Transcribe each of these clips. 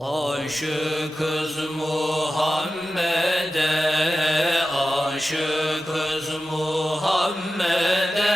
Aşıkız Muhammed'e, aşıkız Muhammed'e,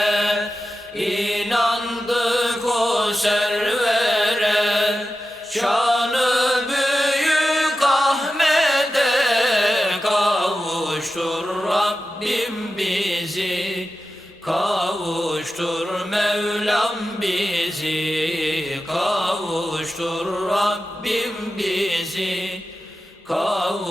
inandık o servere, şanı büyük Ahmet'e, kavuştur Rabbim bizi, kavuştur Mevlam bizi,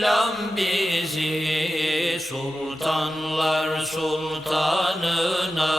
Mevlam bizi, sultanlar sultanına,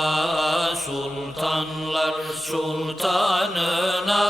sultanlar sultanına,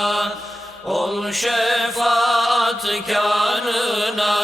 ol şefaat kanına,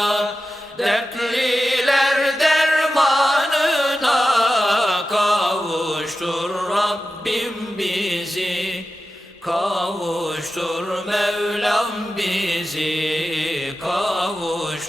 dertliler dermanına, kavuştur Rabbim bizi, kavuştur Mevlam bizi,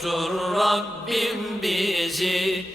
kavuştur Rabbim bizi,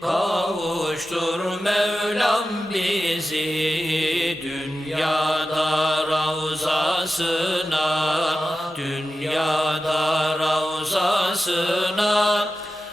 kavuştur Mevlam bizi, dünyada ravzasına, dünyada ravzasına,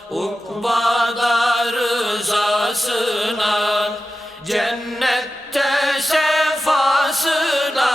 ukbada rızasına, cennette sefasına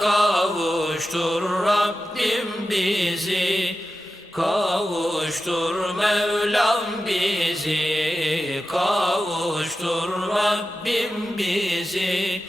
kavuştur Rabbim bizi, kavuştur Mevlam bizi, kavuştur Rabbim bizi,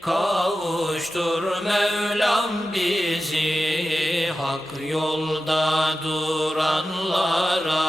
kavuştur Mevlam bizi, hak yolda duranlara,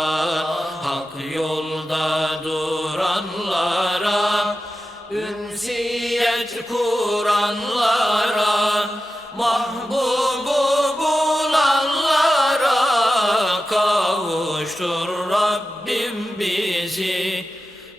hak yolda duranlara, ünsiyet kuranlara, Rabbim bizi,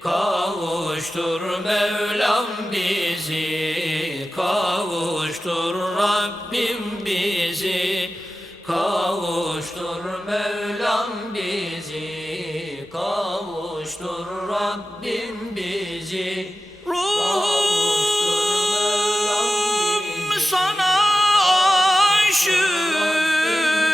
kavuştur Mevlam bizi, kavuştur. Rabbim bizi, kavuştur Mevlam bizi,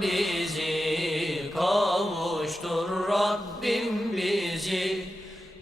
bizi Kavuştur Rabbim bizi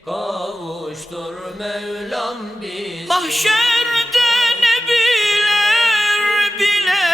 Kavuştur Mevlam bizi. Mahşerde nebiler bile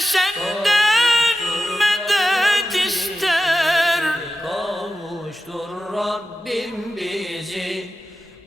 senden medet ister. Kavuştur Rabbim bizi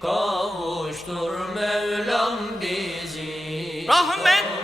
Kavuştur Mevlam bizi Rahmet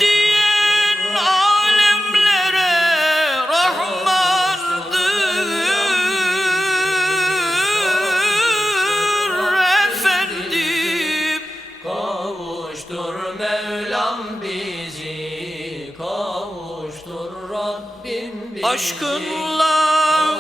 Aşkınla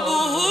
buhurdan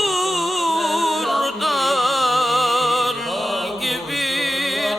gibi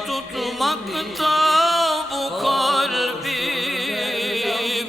tutmakta bu kalbim.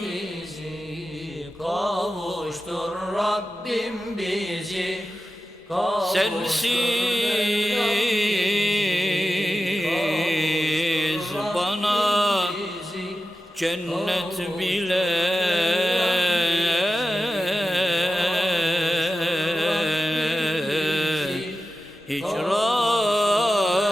Bizi kavuştur Rabbim bizi, Sensiz bana cennet bile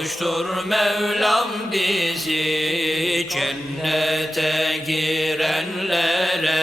Kavuştur Mevlam bizi cennete girenlere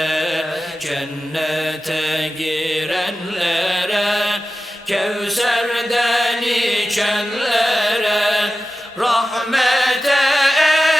Cennete girenlere Kevser'den içenlere Rahmete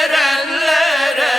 erenlere.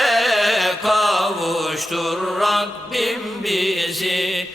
Kavuştur Rabbim bizi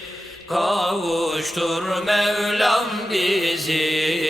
Kavuştur Mevlam bizi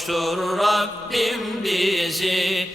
Kavuştur Rabbim bizi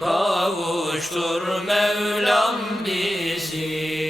Kavuştur Mevlam bizi